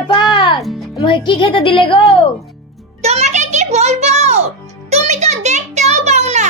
ব্যাপার আমাকে কি খেতে দিলে গো? তোমাকে কি বলব? তুমি তো দেখতেও পাও না।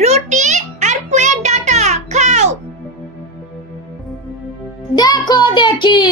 রুটি আর পুয়ের ডাটা খাও। দেখো দেখি।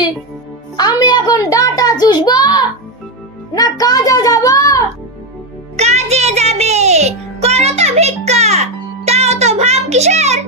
আমি এখন ডাটা চুষবো না কাজে যাব? কাজে যাবে। করো তো ভিক্ষা। তাও তো ভাব কিসের?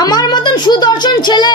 আমার মতন সুদর্শন ছেলে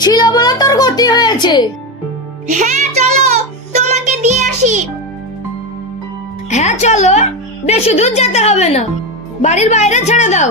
ছিল বলে তোর গতি হয়েছে। হ্যাঁ চলো তোমাকে দিয়ে আসি। হ্যাঁ চলো বেশি দূর যেতে হবে না। বাড়ির বাইরে ছেড়ে দাও।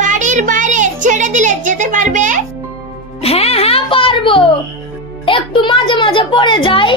বাড়ির বাইরে ছেড়ে দিলে যেতে পারবে? হ্যাঁ হ্যাঁ পারব। একটু মাঝে মাঝে পড়ে যাই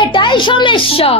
এটাই সমস্যা।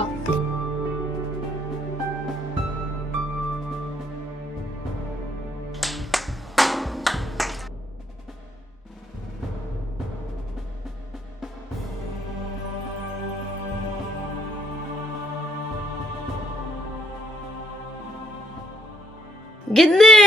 গিন্নি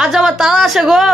আজ আমার তারা আসে গো।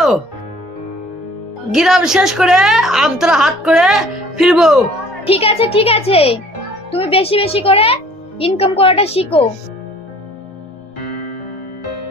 গ্রাম শেষ করে আমতলা হাত করে ফিরবো। ঠিক আছে ঠিক আছে। তুমি বেশি বেশি করে ইনকাম করাটা শিখো।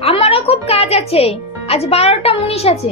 আমারও খুব কাজ আছে। আজ বারোটা মুনিশ আছে।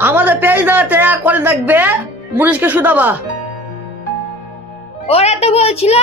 আমাদের পেজ দাঁড়াতে করে থাকবে মুনিশকে শুধাবা। ওরা তো বলছিল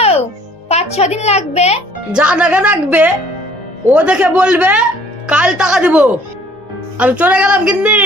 পাঁচ ছ দিন লাগবে। যা টাকা রাখবে ও দেখে বলবে, কাল টাকা দিব। আমি চলে গেলাম গিন্নি।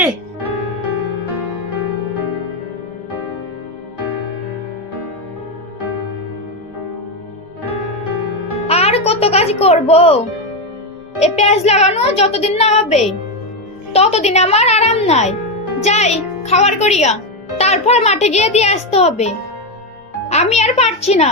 আর কত কাজ করব? এ পেঁয়াজ লাগানো যতদিন না হবে, ততদিন আমার আরাম নাই। যাই, খাবার করিয়া তারপর মাঠে গিয়ে দিয়ে আসতে হবে। আমি আর পারছি না।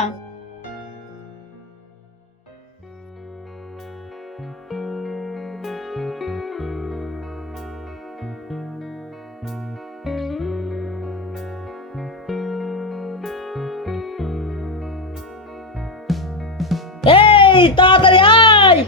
তাড়াতাড়ি আয়।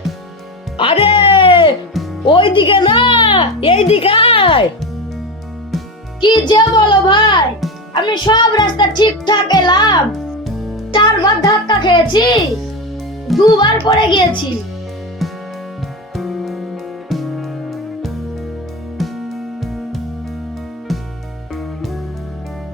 আরে ওই দিকে না এই দিকে কি যে বলো ভাই, আমি সব রাস্তা ঠিকঠাক এলাম। চারবার ধাক্কা খেয়েছি, দুবার পড়ে গিয়েছি।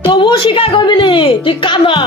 তবুও স্বীকার করবি তুই কানা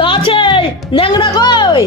তা আছে, ন্যাংরা কই?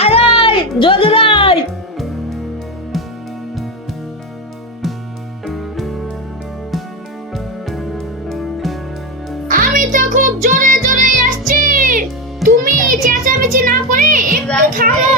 আয় জলদি আমি তো খুব জোরে জোরে আসছি। তুমি চেঁচামেচি না করে একটু থামো।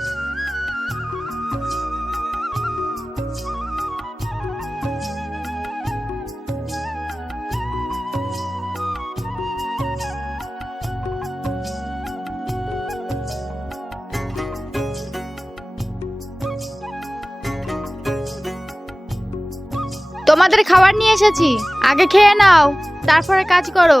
তোমাদের খাবার নিয়ে এসেছি। আগে খেয়ে নাও তারপরে কাজ করো।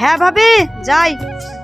হ্যাঁ ভাবি যাই।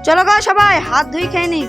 চলো গো সবাই হাত ধুই খেয়ে নি।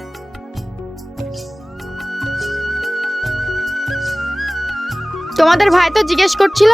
তোমাদের ভাই তো জিজ্ঞেস করছিল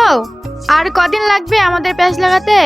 আর কদিন লাগবে আমাদের পেঁয়াজ লাগাতে?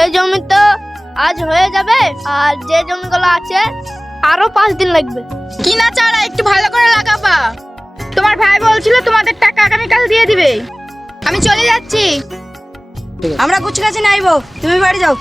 এই জমি তো আজ হয়ে যাবে আর যে জমিগুলো আছে আরও পাঁচ দিন লাগবে। কিনা চারা একটু ভালো করে লাগাবা। তোমার ভাই বলছিল তোমাদের টাকা আগামীকাল দিয়ে দিবে। আমি চলে যাচ্ছি। আমরা গুছ গাছি নাইবো তুমি বাড়ি যাও।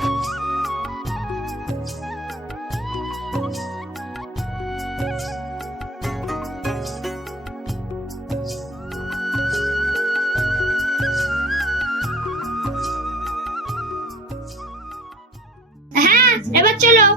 হ্যাঁ এবার চলো।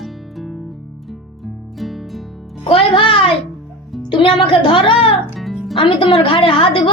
কই ভাই তুমি আমাকে ধরো, আমি তোমার ঘাড়ে হাত দেব।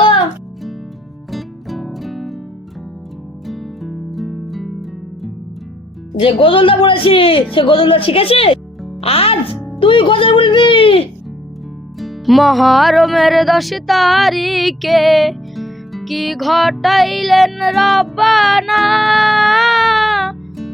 যে গজলটা পড়েছি, সে গজলটা শিখেছি আজ তুই গজল বলবি। মহরমের দশ তারিখে কি ঘটাইলেন রব্বানা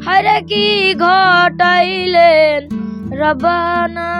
হায়রে, কি ঘটাইলেন রব্বানা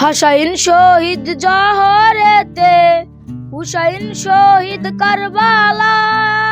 হাসাইন শহীদ জহরেতে, হুসাইন শহীদ কারবালায়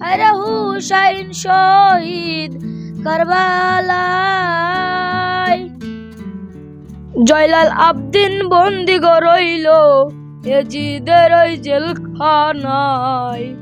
আরে হুসাইন শহীদ কারবালায়। জয়লাল আবদিন বন্দি রইল এজিদের ওই জেলখানায়।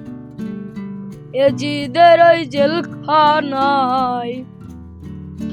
এজিদের ওই জেলখানায়।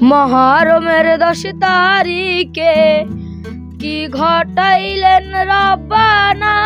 মহারমের দশ তারিখে কি ঘটাইলেন রব্বানা?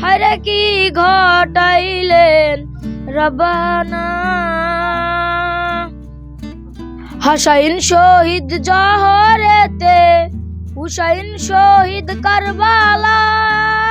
হায়রে কি ঘটাইলেন রব্বানা হাসাইন শহীদ জহরেতে, হুসাইন শহীদ কারবালায়।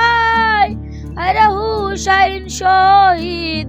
আরে হুসাইন শহীদ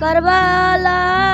কারবালায়।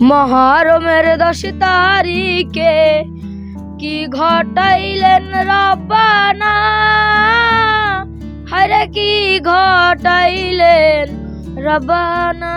মহারমের দশ তারিখে কি ঘটাইলেন রব্বানা হায়রে কি ঘটাইলেন রব্বানা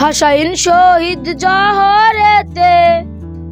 হাসাইন শহীদ জহরেতে,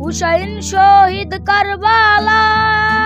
হুসাইন শহীদ কারবালায়।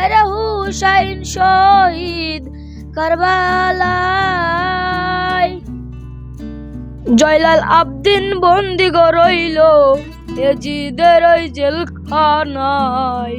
আরে হুসাইন শহীদ কারবালায়। জয়লাল আবদিন বন্দি গো রইল এজিদের ওই জেলখানায়।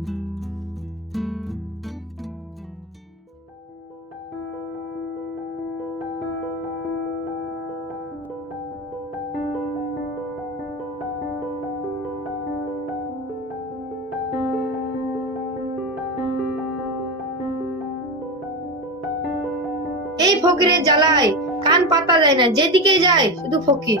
এই ফকিরের জ্বালায় কান পাতা যায় না যেদিকে যায় শুধু ফকির।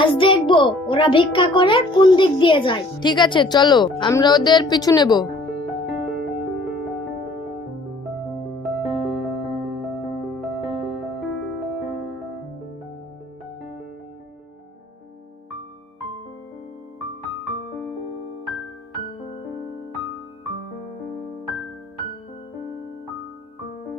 আজ দেখব ওরা ভিক্ষা করে কোন দিক দিয়ে যায়। ঠিক আছে চলো আমরা ওদের পিছু নেব।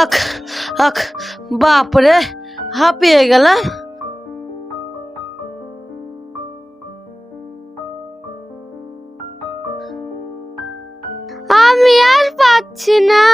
আখ আখ বাপরে হাঁপিয়ে গেলাম আমি আর পাচ্ছি না।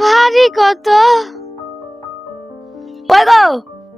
ভারী কত। ওই গো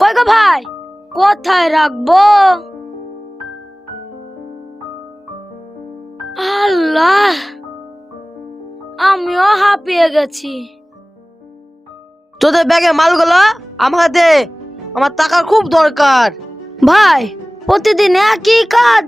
ওই গো ভাই, কোথায় রাখব? আল্লাহ! আমিও হাঁপিয়ে গেছি। তোদের ব্যাগে মালগুলো আমাকে দে। আমার টাকার খুব দরকার। ভাই প্রতিদিন একই কাজ।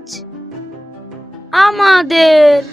আমাদের।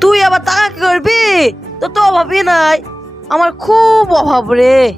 তুই আবার টাকা কি করবি? তো তো অভাবই নাই। আমার খুব অভাব রে।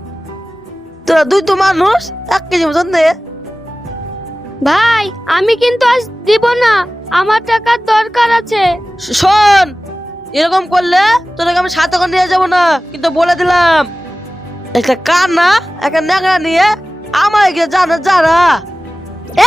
তোরা দুই তো মানুষ এক কেজি মতন দে। ভাই আমি কিন্তু আজ দিব না। আমার টাকার দরকার আছে। শোন এরকম করলে তোদেরকে আমি সাথে করে নিয়ে যাব না কিন্তু বলে দিলাম। একটা কান না একটা ন্যাংরা নিয়ে আমায় গিয়ে জানা যারা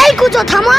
এই কুচো থামা।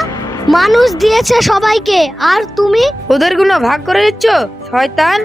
মানুষ দিয়েছে সবাইকে আর তুমি? ওদেরগুলো ভাগ করে দিচ্ছ? শয়তান?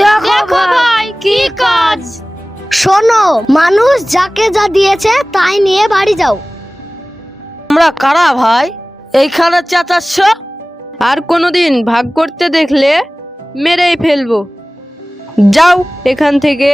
দেখো ভাই কি কাজ। শোনো মানুষ যাকে যা দিয়েছে তাই নিয়ে বাড়ি যাও। আমরা কারা ভাই? এইখানে চেঁচাচ্ছ? আর কোনোদিন ভাগ করতে দেখলে মেরেই ফেলব। যাও এখান থেকে।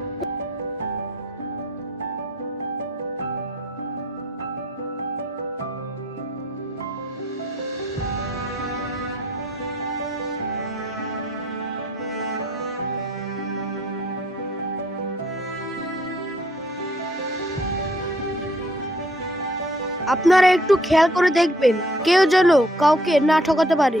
আপনারা একটু খেয়াল করে দেখবেন, কেউ যেন কাউকে না ঠকাতে পারে।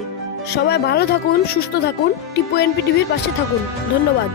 সবাই ভালো থাকুন সুস্থ থাকুন টিপু এনপি টিভির পাশে থাকুন। ধন্যবাদ।